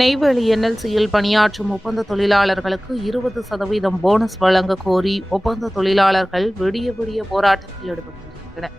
நெய்வேலி என்எல்சியில் பணியாற்றும் ஒப்பந்த தொழிலாளர்களுக்கு இருபது சதவீதம் போனஸ் வழங்க கோரி ஒப்பந்த தொழிலாளர்கள் விடிய விடிய போராட்டத்தில் ஈடுபட்டு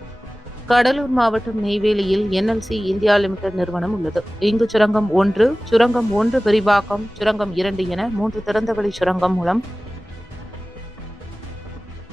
கடலூர் மாவட்டம் நெய்வேலியில் என்எல்சி இந்தியா லிமிடெட் நிறுவனம் உள்ளது. இங்கு சுரங்கம் ஒன்று சுரங்கம் ஒன்று விரிவாக்கம் சுரங்கம் இரண்டு என மூன்று திறந்தவெளி சுரங்கம் மூலம்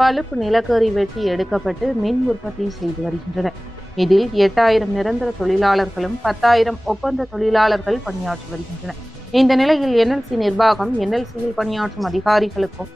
பழுப்பு நிலக்கரி வெட்டி எடுக்கப்பட்டு மின் உற்பத்தி செய்து வருகின்றனர் இதில் எட்டாயிரம் நிரந்தர தொழிலாளர்களும் பத்தாயிரம் ஒப்பந்த தொழிலாளர்கள் பணியாற்றி வருகின்றனர். இந்த நிலையில் என்எல்சி நிர்வாகம் என்எல்சியில் பணியாற்றும் அதிகாரிகளுக்கும்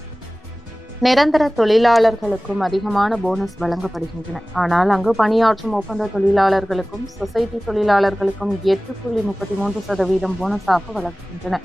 நிரந்தர தொழிலாளர்களுக்கும் அதிகமான போனஸ் வழங்கப்படுகின்றன. ஆனால் அங்கு பணியாற்றும் ஒப்பந்த தொழிலாளர்களுக்கும் சொசைட்டி தொழிலாளர்களுக்கும் எட்டு புள்ளி முப்பத்தி மூன்று சதவீதம் போனஸாக வழங்குகின்றன.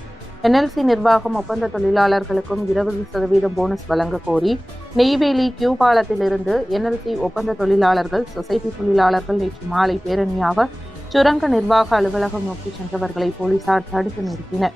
என்எல்சி நிர்வாகம் ஒப்பந்த தொழிலாளர்களுக்கும் இருபது சதவீதம் போனஸ் வழங்க கோரி நெய்வேலி கியூ பாலத்திலிருந்து என்எல்சி ஒப்பந்த தொழிலாளர்கள் சொசைட்டி தொழிலாளர்கள் நேற்று மாலை பேரணியாக சுரங்க நிர்வாக அலுவலகம் நோக்கி சென்றவர்களை போலீசார் தடுத்து நிறுத்தினர்.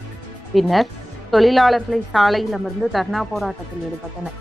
பின்னர் தொழிலாளர்களை சாலையில் அமர்ந்து தர்ணா போராட்டத்தில் ஈடுபட்டனர்.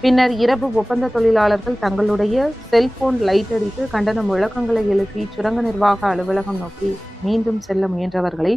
பின்னர் இரவு ஒப்பந்த தொழிலாளர்கள் தங்களுடைய செல்போன் லைட் அடித்து கண்டன முழக்கங்களை எழுப்பி சுரங்க நிர்வாக அலுவலகம் நோக்கி மீண்டும் செல்ல முயன்றவர்களை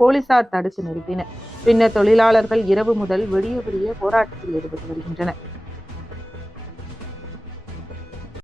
போலீசார் தடுத்து நிறுத்தினர். பின்னர் தொழிலாளர்கள் இரவு முதல் விடிய விடிய போராட்டத்தில் ஈடுபட்டு வருகின்றனர்.